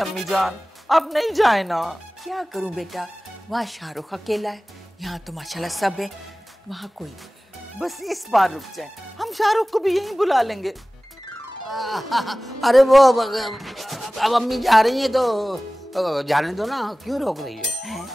अम्मी जान अब नहीं जाए ना। क्या करूँ बेटा? वहाँ शाहरुख अकेला है यहाँ तो माशाल्लाह सब है वहाँ कोई नहीं। बस इस बार रुक जाए हम शाहरुख को भी यहीं बुला लेंगे। अरे वो अब अब अम्मी जा रही है तो जाने दो ना क्यों रोक रही हो?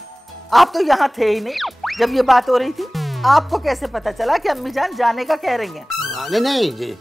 आप तो यहाँ थे ही नहीं जब ये बात हो रही थी आपको कैसे पता चला कि अम्मी जान जाने का कह रही हैं? नहीं नहीं जी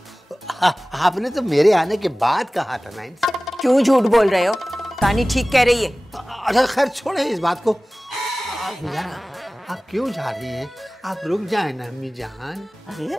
आ- आपने तो मेरे आने के बाद कहा था नाइन क्यों झूठ बोल रहे हो? तानी ठीक कह रही है। अच्छा खैर छोड़े इस बात को। आप आप क्यों जा रही हैं? आप रुक जाए ना अम्मी जान। अरे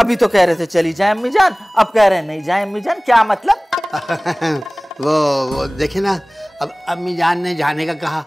अभी तो कह रहे थे चली जाए अम्मी जान। अब कह रहे हैं नहीं जाए अम्मी जान क्या मतलब? वो वो देखे ना अब अम्मी जान ने जाने का कहा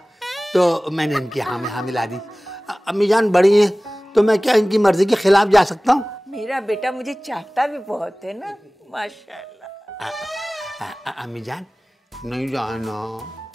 तो मैंने इनकी हाँ में हाँ मिला दी। अम्मी जान बड़ी हैं तो मैं क्या इनकी मर्ज़ी के खिलाफ जा सकता हूँ? मेरा बेटा मुझे चाहता भी बहुत है ना माशाल्लाह। अम्मी जान नहीं जाना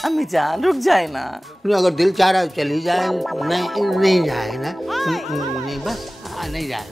अम्मी जान रुक जाए ना नहीं अगर दिल चाह रहा है चली जाए नहीं नहीं जाए ना नहीं बस हाँ, नहीं जाए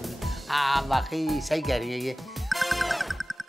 हाँ वाकई सही कह रही है ये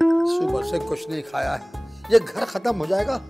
सुबह से कुछ नहीं खाया है ये घर खत्म हो जाएगा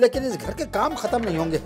लेकिन इस घर के काम खत्म नहीं होंगे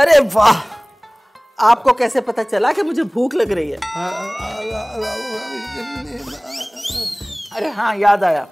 अरे वाह आपको कैसे पता चला कि मुझे भूख लग रही है अरे हाँ याद आया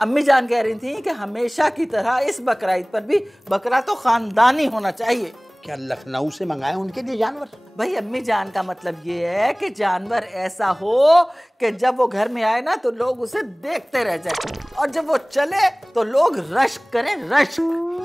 अम्मी जान कह रही थी कि हमेशा की तरह इस बकराईद पर भी बकरा तो खानदानी होना चाहिए। क्या लखनऊ से मंगाए उनके लिए जानवर? भाई अम्मी जान का मतलब ये है कि जानवर ऐसा हो कि जब वो घर में आए ना तो लोग उसे देखते रह जाए। और जब वो चले तो लोग रश करें रश।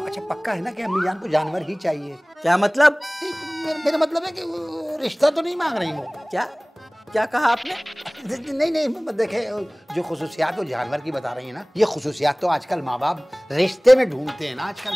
अच्छा पक्का है ना कि अम्मी जान को जानवर ही चाहिए? क्या मतलब? मेरा मतलब है कि रिश्ता तो नहीं मांग रही वो क्या? क्या कहा आपने? नहीं नहीं देखे जो खसूसियात वो जानवर की बता रही है ना ये खसूसियात तो आजकल माँ बाप रिश्ते में ढूंढते हैं ना आजकल।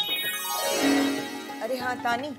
अरे हाँ तानी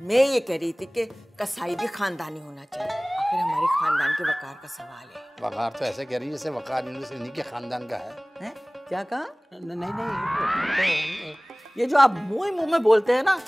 मैं ये कह रही थी कि कसाई भी खानदानी होना चाहिए। आखिर हमारे खानदान के वकार का सवाल है। वकार तो ऐसे कह रही है जैसे वकार इन्हीं के खानदान का है। हैं? क्या कहा? नहीं नहीं ये जो आप मुँह मुँह में बोलते हैं ना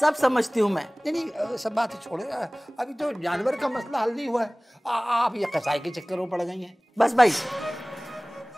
सब समझती हूँ मैं। नहीं नहीं सब बात छोड़े। अभी तो जानवर का मसला हल नहीं हुआ है। आ, आप ये कसाई के चक्कर में पड़ गई हैं। बस भाई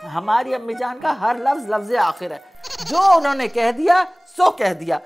हमारी अम्मी जान का हर लफ्ज लफ्ज आखिर है। जो उन्होंने कह दिया सो कह दिया।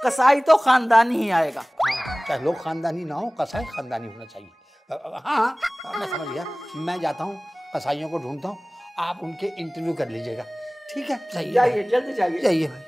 कसाई तो खानदानी ही आएगा। हाँ, चाहे लोग खानदानी ना हो कसाई खानदानी होना चाहिए। हाँ हाँ, मैं समझ गया। मैं जाता हूँ कसाईयों को ढूंढता हूँ। आप उनके इंटरव्यू कर लीजिएगा। ठीक है? सही जाइए जल्दी जाइए। है भाई।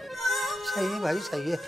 सही है भाई सही है।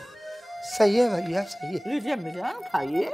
सही है भैया सही है। लीजिए अम्मी खाइए।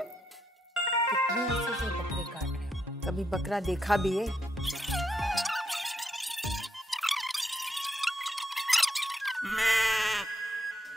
कितने ऐसे से बकरे काट रहे हो। कभी बकरा देखा भी है?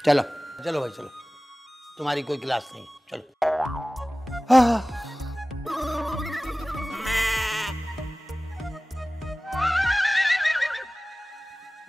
चलो। चलो भाई चलो। तुम्हारी कोई क्लास नहीं। चलो।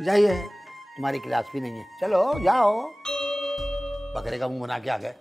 जाइए। तुम्हारी क्लास भी नहीं है। चलो जाओ। बकरे का मुँह बना के आ गए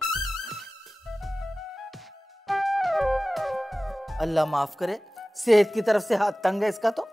अल्लाह माफ़ करे सेहत की तरफ़ से हाथ तंग है इसका तो।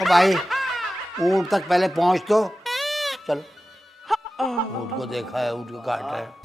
ओ भाई ऊँट तक पहले पहुँच तो। चलो। ऊँट को देखा है ऊँट को काट है हैं।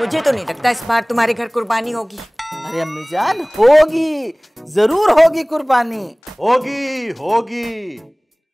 मुझे तो नहीं लगता इस बार तुम्हारे घर कुर्बानी होगी। अरे अम्मी जान होगी ज़रूर होगी कुर्बानी। होगी होगी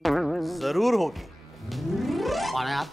ज़रूर होगी। कौन है आप?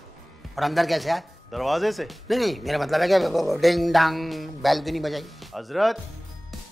और अंदर कैसे आए दरवाजे से। नहीं नहीं मेरा मतलब है कि डिंग डांग बैल तो नहीं बजाई। हज़रत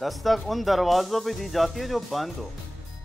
दस्तक उन दरवाजों पे दी जाती है जो बंद हो।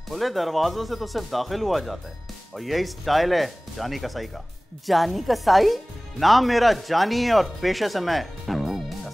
खुले दरवाजों से तो सिर्फ़ दाखिल हुआ जाता है। और यही स्टाइल है जानी कसाई का। जानी कसाई? नाम मेरा जानी है और पेशे से मैं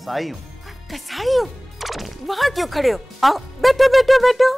कसाई हूँ। कसाई हो? वहाँ क्यों खड़े हो? आओ बैठो बैठो बैठो।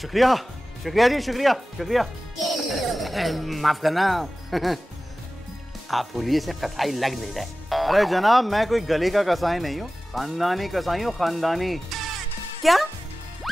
शुक्रिया शुक्रिया जी शुक्रिया शुक्रिया। माफ़ करना। आप बोलिए से कसाई लग नहीं रहे अरे जनाब मैं कोई गली का कसाई नहीं हूँ। खानदानी कसाई हूँ खानदानी। क्या?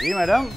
जी मैडम।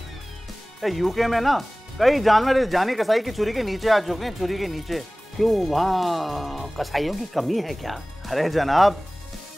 यूके में ना कई जानवर इस जानी कसाई की छुरी के नीचे आ चुके हैं छुरी के नीचे। क्यों वहाँ कसाईयों की कमी है क्या? अरे जनाब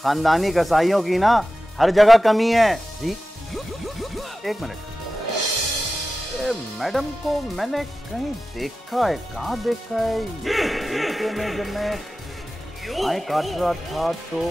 खानदानी कसाईयों की ना हर जगह कमी है। जी? एक मिनट। मैडम को मैंने कहीं देखा है कहाँ देखा है? यूके में जब मैं आए काट रहा था तो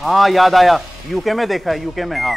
हाँ याद आया। यूके में देखा है यूके में हाँ।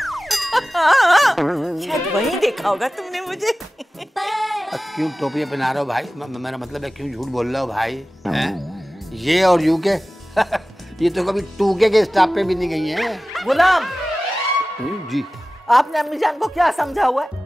शायद वहीं देखा होगा तुमने मुझे। क्यों टोपी पहना रहे हो भाई? म- म- मेरा मतलब है क्यों झूठ बोल रहे हो भाई? हैं? ये और यू के ये तो कभी टूके के स्टाफ पे भी नहीं गई है। गुलाम! हम्म, जी। आपने अम्मी जान को क्या समझा हुआ है?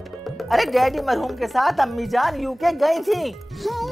अरे डैडी मरहूम के साथ अम्मी जान यूके गई थी।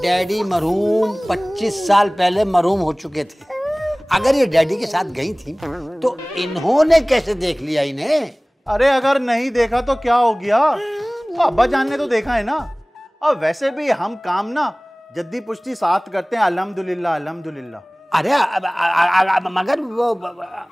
डैडी मरहूम 25 साल पहले मरहूम हो चुके थे। अगर ये डैडी के साथ गई थी तो इन्होंने कैसे देख लिया इन्हें? अरे अगर नहीं देखा तो क्या हो गया? वो अब्बा जान ने तो देखा है ना। और वैसे भी हम काम ना जद्दी पुश्ती साथ करते हैं अल्हम्दुलिल्लाह अल्हम्दुलिल्लाह। अरे अब- अब- अब- अब- मगर वो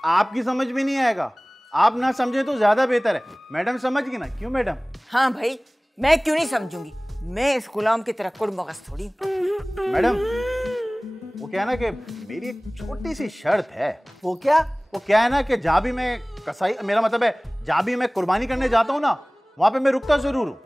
आपकी समझ में नहीं आएगा। आप ना समझे तो ज़्यादा बेहतर है। मैडम समझ गई ना? क्यों मैडम? हाँ भाई मैं क्यों नहीं समझूँगी? मैं इस गुलाम की तरह कुड़मगस थोड़ी मैडम वो क्या है ना कि मेरी एक छोटी सी शर्त है। वो क्या? वो क्या है ना कि जहाँ भी मैं कसाई मेरा मतलब है जहाँ भी मैं कुर्बानी करने जाता हूँ ना वहाँ पे मैं रुकता ज़रूर हूँ।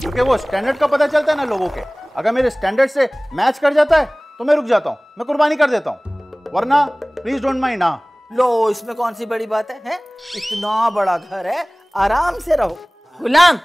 क्योंकि वो स्टैंडर्ड का पता चलता है ना लोगों के। अगर मेरे स्टैंडर्ड से मैच कर जाता है तो मैं रुक जाता हूँ मैं कुर्बानी कर देता हूँ। वरना प्लीज़ डोंट माइंड ना लो इसमें कौन सी बड़ी बात है, है? इतना बड़ा घर है आराम से रहो। गुलाम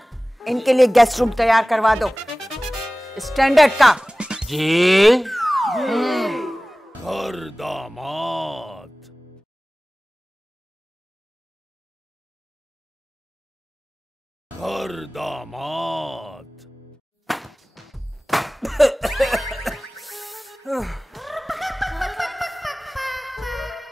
इनके लिए गेस्ट रूम तैयार करवा दो। स्टैंडर्ड का। जी। घर दामाद। घर दामाद।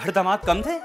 घर दामाद कम थे?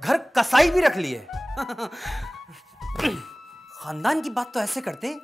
घर कसाई भी रख लिए। खानदान की बात तो ऐसे करते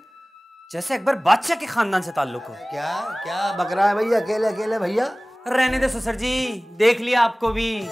जैसे अकबर बादशाह के खानदान से ताल्लुक हो। क्या क्या बकरा है भैया? अकेले अकेले भैया? रहने दे ससुर जी देख लिया आपको भी।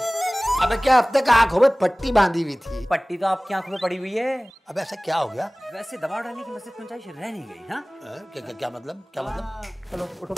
अबे क्या अब तक आँखों में पट्टी बांधी हुई थी? पट्टी तो आपकी आँखों में पड़ी हुई है। अब ऐसा क्या हो गया? वैसे दबाव डालने की मस्जिद गुंजाइश रह नहीं गई हाँ? क्या, क्या क्या मतलब क्या मतलब? चलो उठो।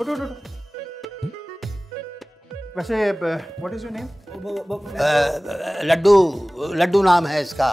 उठो उठो उठो। वैसे what is your name Laddu Laddu नाम है इसका।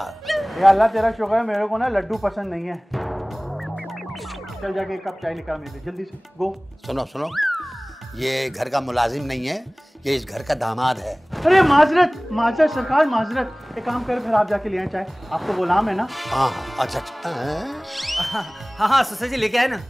या अल्लाह तेरा शुक्र है मेरे को ना लड्डू पसंद नहीं है। चल जाके एक कप चाय निकाल मेरे जल्दी से गो सुनो सुनो। ये घर का मुलाजिम नहीं है ये इस घर का दामाद है। अरे माजरत माजरत सरकार माजरत। एक काम कर फिर आप जाके ले आए चाय। आप तो गुलाम है ना? हाँ हाँ अच्छा अच्छा। हाँ, हाँ हाँ ससुर जी लेके आए ना।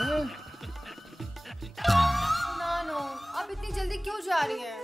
हाँ? नानो आप इतनी जल्दी क्यों जा रही हैं?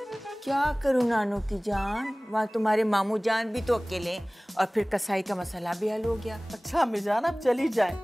क्या करूँ नानो की जान? वहाँ तुम्हारे मामू जान भी तो अकेले हैं और फिर कसाई का मसाला भी हल हो गया। अच्छा अम्मी जान अब चली जाए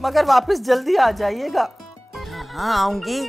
मगर वापस जल्दी आ जाइएगा। हाँ हाँ आऊँगी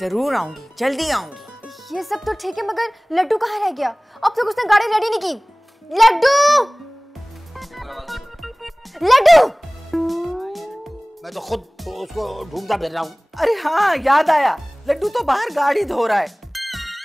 ज़रूर आऊँगी जल्दी आऊँगी। ये सब तो ठीक है मगर लड्डू कहाँ रह गया? अब तक उसने गाड़ी रेडी नहीं की। लड्डू! लड्डू! मैं तो खुद उसको ढूंढता फिर रहा हूँ। अरे हाँ याद आया। लड्डू तो बाहर गाड़ी धो रहा है।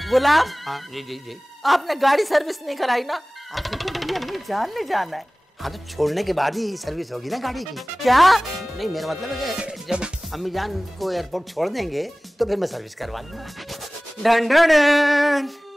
गुलाम हाँ जी जी जी। आपने गाड़ी सर्विस नहीं कराई ना? आपने तो मेरी अम्मी जान ले जाना है। हाँ तो छोड़ने के बाद ही सर्विस होगी ना गाड़ी की। क्या? नहीं मेरा मतलब है कि जब अम्मी जान को एयरपोर्ट छोड़ देंगे तो फिर मैं सर्विस करवा लूँगा।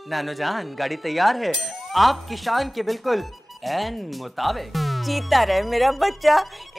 नानो जान गाड़ी तैयार है। आप किसान के बिल्कुल एन मुताबिक। जीता रहे मेरा बच्चा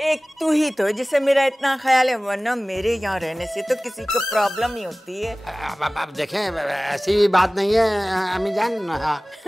एक तू ही तो जिसे मेरा इतना ख्याल है वरना मेरे यहाँ रहने से तो किसी को प्रॉब्लम ही होती है। अब, अब, अब देखें ऐसी बात नहीं है अम्मी जान हाँ।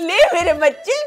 ले मेरे बच्चे।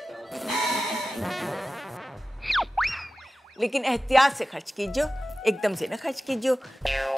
लेकिन एहतियात से खर्च कीजियो एकदम से ना खर्च कीजियो।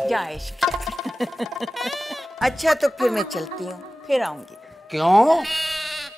जायश। अच्छा तो फिर मैं चलती हूँ फिर आऊँगी। क्यों?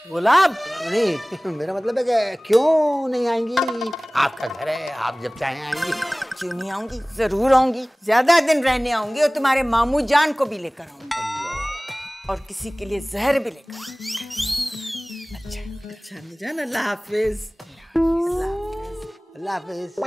गुलाम नहीं मेरा मतलब है कि क्यों नहीं आएँगी? आपका घर है आप जब चाहें आएँगी। क्यों नहीं आऊँगी ज़रूर आऊँगी। ज़्यादा दिन रहने आऊँगी और तुम्हारे मामू जान को भी लेकर आऊँगी। और किसी के लिए जहर भी लेकर। अच्छा अम्मी जान अल्लाह हाफिज। अल्लाह हाफिज।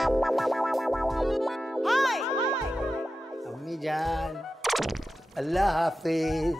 अम्मी जान। अल्लाह हाफिज।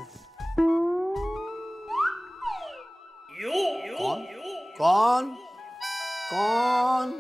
कौन कौन कौन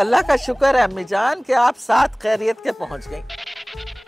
अल्लाह का शुक्र है अम्मी जान कि आप साथ खैरियत के पहुँच गई।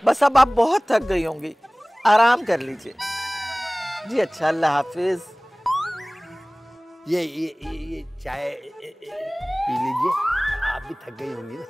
बस अब आप बहुत थक गई होंगी। आराम कर लीजिए। जी अच्छा अल्लाह हाफिज। ये ये ये, ये चाय पी लीजिए। आप भी थक गई होंगी ना।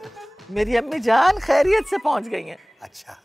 मेरी अम्मी जान खैरियत से पहुँच गई हैं। अच्छा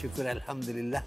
शुक्र अल्हम्दुलिल्लाह।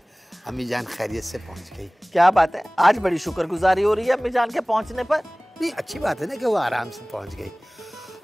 अम्मी जान खैरियत से पहुँच गई। क्या बात है? आज बड़ी शुक्रगुजारी हो रही है अम्मी जान के पहुँचने पर। नहीं अच्छी बात है ना कि वो आराम से पहुँच गई।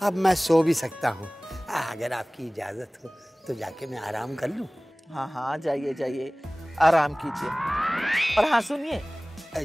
अब मैं सो भी सकता हूँ। अगर आपकी इजाज़त हो तो जाके मैं आराम कर लूँ। हाँ हाँ जाइए जाइए। आराम कीजिए। और हाँ सुनिए।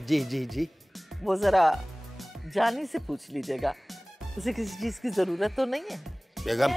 जी जी जी। वो ज़रा जानी से पूछ लीजिएगा। उसे किसी चीज़ की ज़रूरत तो नहीं है? बेगम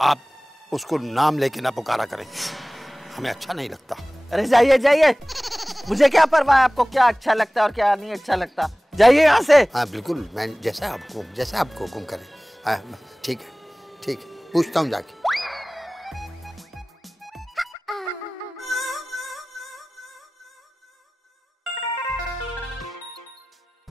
आप उसको नाम लेके ना पुकारा करें। हमें अच्छा नहीं लगता। अरे जाइए जाइए। मुझे क्या परवाह आपको? क्या अच्छा लगता है और क्या नहीं अच्छा लगता? जाइए यहाँ से। हाँ बिल्कुल मैं जैसा आपको जैसा आपको हुक्म करें। हाँ ठीक है ठीक है पूछता हूँ जाके।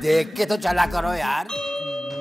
देख के तो चला करो यार।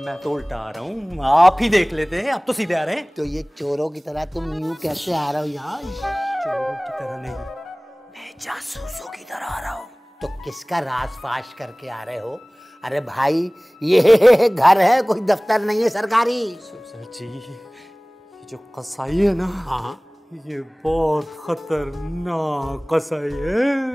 मैं तो उल्टा आ रहा हूँ। आप ही देख लेते हैं आप तो सीधे आ रहे हैं। तो ये चोरों की तरह तुम यूँ कैसे आ रहे हो यहाँ? चोरों की तरह नहीं। मैं जासूसों की तरह आ रहा हूँ। तो किसका राज फाश करके आ रहे हो? अरे भाई ये घर है कोई दफ्तर नहीं है सरकारी। सर जी ये जो कसाई है ना हाँ ये बहुत खतरनाक कसाई है।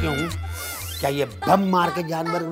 क्यों? क्या ये बम मार के जानवर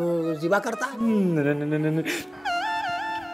जिबा करता? है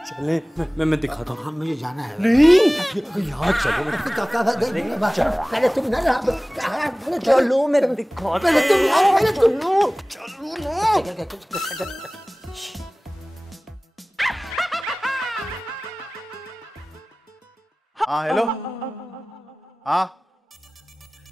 चले। मैं मैं, दिखाता हूँ हाँ मुझे जाना है। नहीं। यहाँ चलो। पहले तुम ना पहले चलो पहले तुम आओ, पहले तुम लो चलो हाँ हेलो हाँ?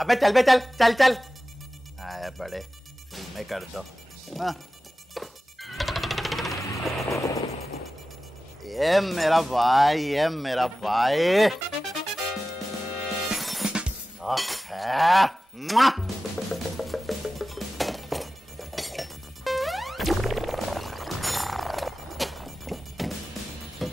अबे चल बे चल चल चल। आए बड़े मैं कर दो। हाँ। ये मेरा भाई, ये मेरा भाई।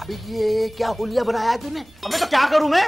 अभी ये क्या होलिया बनाया है तूने? अबे तो क्या करूँ मैं?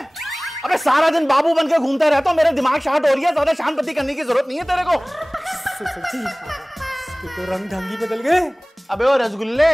अबे सारा दिन बाबू बन के घूमता रहता हूँ मेरे दिमाग शार्ट हो रही है ज़्यादा शांत करने की ज़रूरत नहीं है तेरे को। तो रंग ढंगी बदल गए। अबे वो रसगुल्ले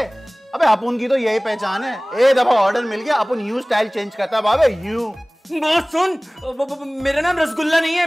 अबे अपन की तो यही पहचान है। एक दफ़ा ऑर्डर मिल गया अपन यूँ स्टाइल चेंज करता है बाबे यूँ बॉस सुन ब- ब- ब- मेरा नाम रसगुल्ला नहीं है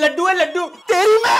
लड्डू है लड्डू। तेरी मैं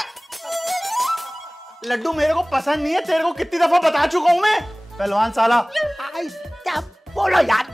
लड्डू मेरे को पसंद नहीं है तेरे को कितनी दफ़ा बता चुका हूँ मैं। पहलवान साला। क्या बोलो यार?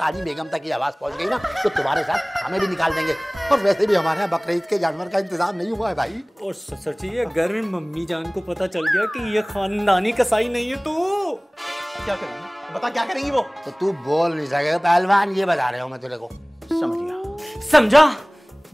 तानी बेगम तक की आवाज़ पहुँच गई ना तो तुम्हारे साथ हमें भी निकाल देंगे। और वैसे भी हमारे यहाँ बकरीद के जानवर का इंतज़ाम नहीं हुआ है भाई। और स- सर जी अगर मम्मी जान को पता चल गया कि ये खानदानी कसाई नहीं है तो। क्या करेंगी? बता क्या करेंगी वो? तो तू बोल नहीं सकेगा पहलवान ये बता रहे हो मैं तेरे को। समझ गया समझा?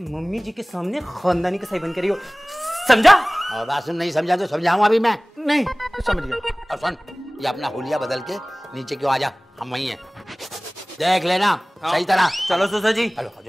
मम्मी जी के सामने खानदानी कसाई बन के रही हो। समझा? और बात सुन नहीं समझा तो समझाऊं अभी मैं। नहीं। समझ गया और सुन ये अपना हुलिया बदल के नीचे क्यों आ जा? हम वहीं हैं। देख लेना। हाँ। सही तरह। चलो सुसर जी। हेलो आ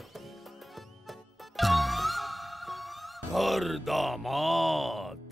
घर दामाद।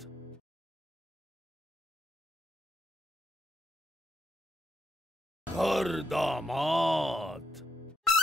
घर दामाद।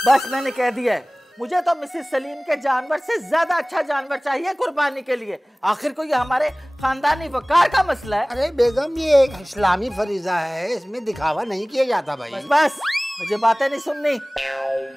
बस मैंने कह दिया है। मुझे तो मिसेस सलीम के जानवर से ज़्यादा अच्छा जानवर चाहिए कुर्बानी के लिए। आखिर को ये हमारे खानदानी वकार का मसला है? अरे बेगम ये एक इस्लामी फरीजा है। इसमें दिखावा नहीं किया जाता भाई। बस बस। मुझे बातें नहीं सुननी।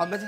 अब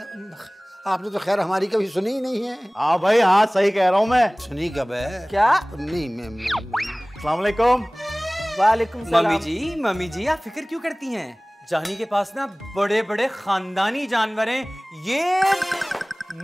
आपने तो खैर हमारी कभी सुनी ही नहीं है। हाँ भाई हाँ सही कह रहा हूँ मैं। सुनी कब है? क्या? नहीं मैं, मैं, वालेकुम। मम्मी जी मम्मी जी आप फ़िक्र क्यों करती हैं? जानी के पास ना बड़े बड़े खानदानी जानवर हैं। ये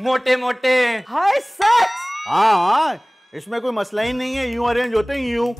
मोटे मोटे। हाय सच? हाँ हाँ इसमें कोई मसला ही नहीं है। यूँ अरेंज होते हैं यूँ।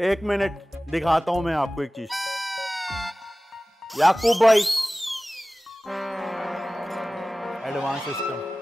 एक मिनट दिखाता हूँ मैं आपको एक चीज़। याकूब भाई एडवांस सिस्टम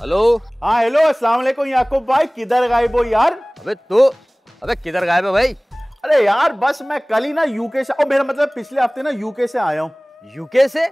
हेलो हाँ हेलो अस्सलाम वालेकुम। याकूब भाई किधर गायब हो यार? अबे तो अबे किधर गायब है भाई? अरे यार बस मैं कल ही ना यूके से और मेरा मतलब पिछले हफ़्ते ना यूके से आया हूँ। यूके से?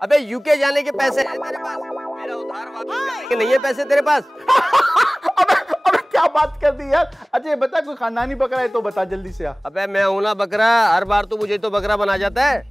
अबे यूके जाने के पैसे हैं तेरे पास। मेरा उधार वापस करने के नहीं है पैसे तेरे पास। अबे अबे क्या बात कर दी यार। अच्छा बता कोई खानदानी बकरा है तो बता जल्दी से आ। अबे मैं हूँ ना बकरा। हर बार तो मुझे तो बकरा बना जाता है।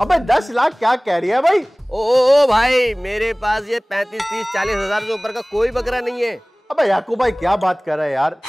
अबे दस लाख क्या कह रही है भाई? ओ ओ ओ भाई मेरे पास ये पैंतीस तीस चालीस हज़ार से ऊपर का कोई बकरा नहीं है। अबे याकूब भाई क्या बात कर रहा है यार?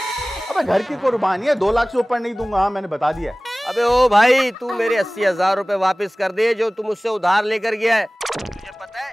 अबे घर की कुर्बानी है दो लाख से ऊपर नहीं दूँगा। हाँ मैंने बता दिया अबे ओ भाई तू मेरे अस्सी हज़ार रूपए वापिस कर दे जो तुम उससे उधार लेकर गया है। तुझे पता है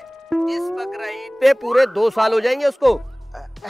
इस बकरा पे पूरे दो साल हो जाएँगे उसको।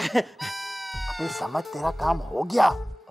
अबे समझ तेरा काम हो गया।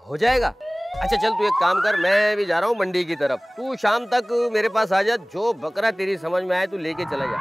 हो जाएगा। अच्छा चल तू एक काम कर मैं भी जा रहा हूँ मंडी की तरफ़। तू शाम तक मेरे पास आ जा जो बकरा तेरी समझ में आए तू लेके चला जा।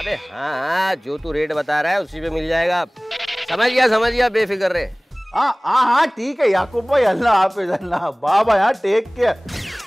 अबे हाँ हाँ जो तू रेट बता रहा है उसी पे मिल जाएगा। समझ गया समझ गया बेफिक्र रहे। हाँ हाँ हाँ ठीक है याकूब भाई अल्लाह हाफिज अल्लाह बाबा यार टेक केयर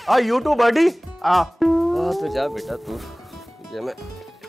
हाँ यूट्यूब बडी हाँ हाँ तो जा बेटा तू। तुझे मैं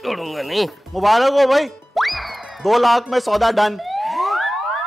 छोड़ूँगा नहीं। मुबारक हो भाई। दो लाख में सौदा डन।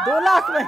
दो लाख में?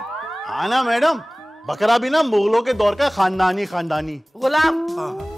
हाँ ना मैडम। बकरा भी ना मुगलों के दौर का खानदानी खानदानी। गुलाम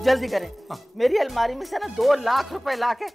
जल्दी करें। मेरी अलमारी में से ना दो लाख रुपए ला के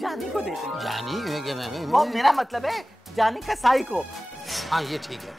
जानी को दे दें जानी? है कि मेरा मतलब है जानी कसाई को। हाँ ये ठीक है।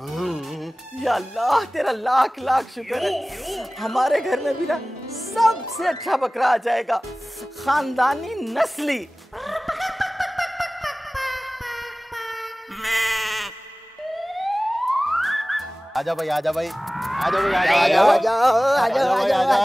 या अल्लाह तेरा लाख लाख शुक्र है। हमारे घर में भी ना सबसे अच्छा बकरा आ जाएगा खानदानी नस्ली। आजा भाई आजा भाई। आजा भाई आजा आजा आजा। भाई आजा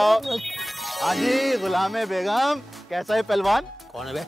हाँ जी गुलामे बेगम कैसा है पहलवान? कौन है बे?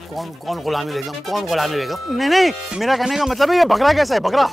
कौन कौन गुलामी बेगम कौन गुलामी बेगम नहीं नहीं मेरा कहने का मतलब है ये बकरा कैसा है? बकरा।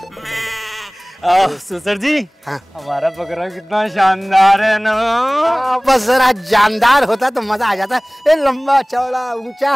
सुसर जी हमारा बकरा कितना शानदार है ना? आ, बस जरा जानदार होता तो मज़ा आ जाता। ए लंबा चौड़ा ऊँचा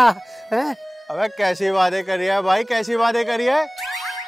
अबे कैसी बातें करी है भाई कैसी बातें करी है?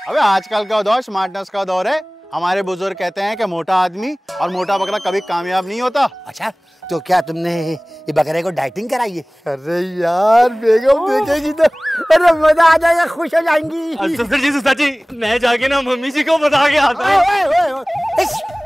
अबे आजकल का दौर स्मार्टनेस का दौर है। हमारे बुज़ुर्ग कहते हैं कि मोटा आदमी और मोटा बकरा कभी कामयाब नहीं होता। अच्छा तो क्या तुमने ये बकरे को डाइटिंग कराई है? अरे यार बेगम देखेगी तो। अरे मज़ा आ जाएगा खुश हो जाएँगी। सुसर जी सुसर जी मैं जाके ना मम्मी जी को बता के आता हूँ।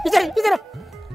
इधर इधर।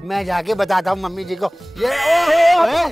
मैं जाके बताता हूँ मम्मी जी को। ये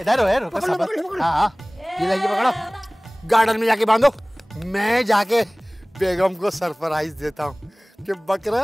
इधर हो, ये लीजिए पकड़ो। गार्डन में जाके बांधो। मैं जाके बेगम को सरप्राइज़ देता हूँ कि बकरा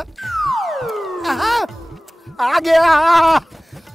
आ गया।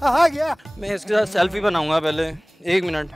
आ गया। मैं इसके साथ सेल्फी बनाऊँगा पहले। एक मिनट।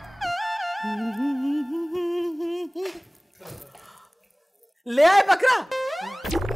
ले आए बकरा।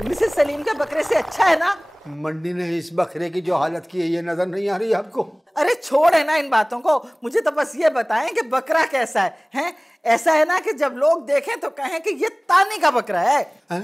मिसेस सलीम के बकरे से अच्छा है ना? मंडी ने इस बकरे की जो हालत की है ये नज़र नहीं आ रही आपको? अरे छोड़ है ना इन बातों को। मुझे तो बस ये बताएँ कि बकरा कैसा है हैं? ऐसा है ना कि जब लोग देखें तो कहें कि ये तानी का बकरा है। हैं?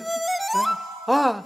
हाँ। हाँ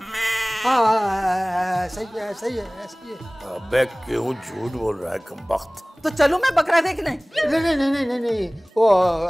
सही है सही है सही है अबे क्यों झूठ बोल रहा है कम वक्त तो चलूँ मैं बकरा देखने नहीं? नहीं नहीं नहीं नहीं नहीं वो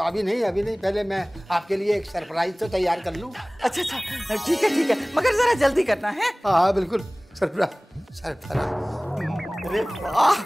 अभी नहीं अभी नहीं पहले मैं आपके लिए एक सरप्राइज़ तो तैयार कर लूँ। अच्छा अच्छा ठीक है ठीक है मगर जरा जल्दी करना है? हाँ हाँ बिल्कुल सरप्राइज़ सरप्राइज़ अरे वाह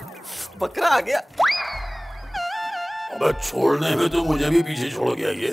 बकरा आ गया। अबे छोड़ने में तो मुझे भी पीछे छोड़ गया ये।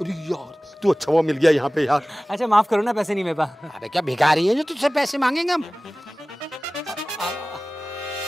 अरे यार तू अच्छा हुआ मिल गया यहाँ पे यार। अच्छा माफ़ करो ना पैसे नहीं मेरे पास। अबे क्या भिखारी है जो तुझसे पैसे मांगेंगे हम?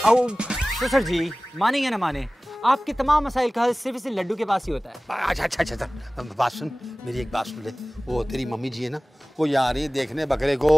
आओ सुसर जी मानेंगे ना माने आपके तमाम मसाइल का हल सिर्फ़ इस लड्डू के पास ही होता है। अच्छा अच्छा अच्छा अच्छा बात सुन मेरी एक बात सुन ले। वो तेरी मम्मी जी है ना वो यहाँ आ रही है देखने बकरे को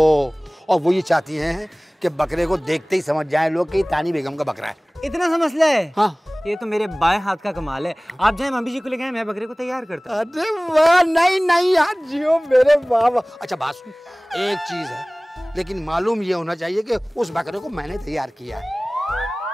और वो ये चाहती हैं कि बकरे को देखते ही समझ जाए लोग कि तानी बेगम का बकरा है। इतना सा मसला है हाँ। ये तो मेरे बाएँ हाथ का कमाल है। आप जाए मम्मी जी को ले गए मैं बकरे को तैयार करता अरे वाह नहीं नहीं यार जियो मेरे बाबा अच्छा बात सुन एक चीज़ है लेकिन मालूम ये होना चाहिए कि उस बकरे को मैंने तैयार किया है।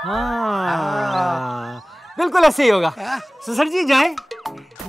हाँ बिल्कुल ऐसे ही होगा। सुसर जी जाए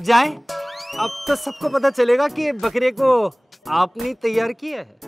जाए। अब तो सबको पता चलेगा कि बकरे को आपने तैयार किया है।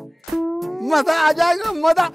मज़ा आ जाएगा मज़ा।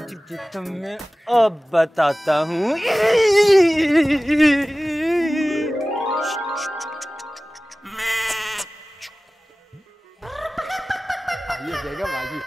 की तो मैं अब बताता हूँ। आजी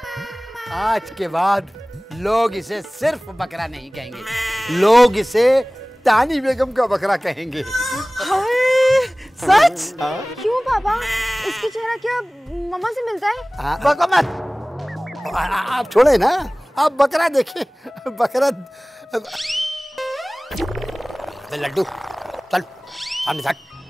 आज के बाद लोग इसे सिर्फ़ बकरा नहीं कहेंगे। लोग इसे तानी बेगम का बकरा कहेंगे। सच? क्यों पापा इसकी चेहरा क्या मम्मा से मिलता है? हाँ, बको मत। आ- आ- आप छोड़े ना। आप बकरा देखिए बकरा अबे लड्डू चल सामने हट।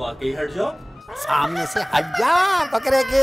वाकई हट जाओ। सामने से हट जा बकरे के।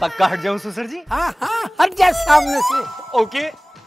पक्का हट जाऊँ ससुर जी? हाँ हाँ हट जा सामने से। ओके।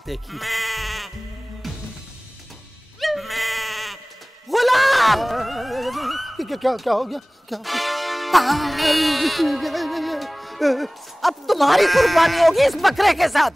देखिए। गुलाम क्या क्या क्या हो गया? क्या अब तुम्हारी कुर्बानी होगी इस बकरे के साथ।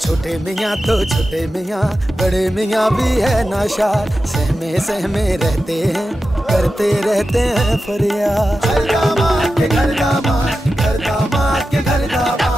छोटे मियाँ तो छोटे मियाँ बड़े मियाँ भी है नाशा सहमे सहमे रहते हैं करते रहते हैं फरियाद। घर दामाद घर दामाद घर दामाद के घर दामाद